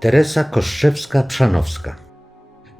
Teresa Koszczewska-Przanowska.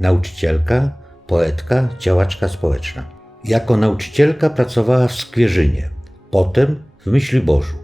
Nauczycielka, poetka, działaczka społeczna. Jako nauczycielka pracowała w Skwierzynie, potem w Myśliborzu,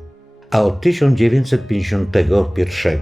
a od 1951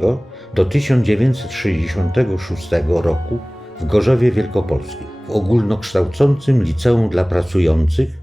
do 1966 roku w Gorzowie Wielkopolskim, w ogólnokształcącym liceum dla pracujących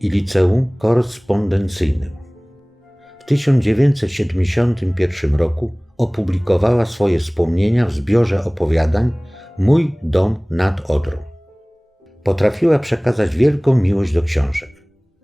i liceum korespondencyjnym. W 1971 roku opublikowała swoje wspomnienia w zbiorze opowiadań Mój dom nad Odrą. Potrafiła przekazać wielką miłość do książek.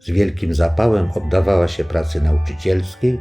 Z wielkim zapałem oddawała się pracy nauczycielskiej,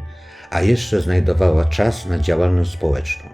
a jeszcze znajdowała czas na działalność społeczną.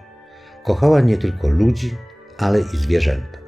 Kochała nie tylko ludzi, ale i zwierzęta.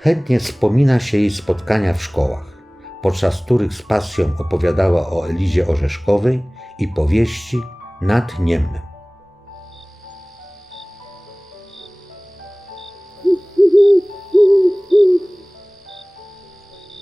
Chętnie wspomina się jej spotkania w szkołach, podczas których z pasją opowiadała o Elizie Orzeszkowej i powieści nad Niemnem.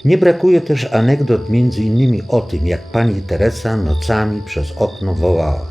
Nie brakuje też anegdot między innymi o tym, jak pani Teresa nocami przez okno wołała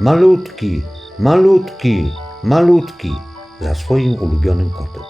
Malutki, malutki, malutki za swoim ulubionym kotem.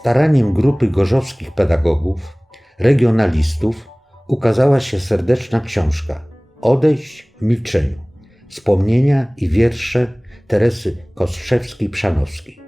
Staraniem grupy gorzowskich pedagogów, regionalistów ukazała się serdeczna książka Odejść w milczeniu. Wspomnienia i wiersze Teresy Kostrzewskiej-Przanowskiej.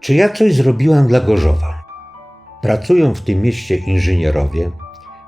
Czy ja coś zrobiłam dla Gorzowa? Pracują w tym mieście inżynierowie,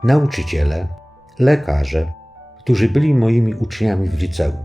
nauczyciele, lekarze, którzy byli moimi uczniami w liceum.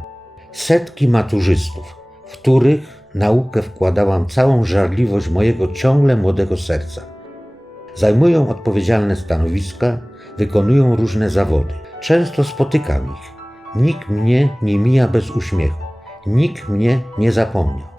Setki maturzystów, w których naukę wkładałam całą żarliwość mojego ciągle młodego serca. Zajmują odpowiedzialne stanowiska, wykonują różne zawody. Często spotykam ich. Nikt mnie nie mija bez uśmiechu. Nikt mnie nie zapomniał.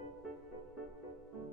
Thank you.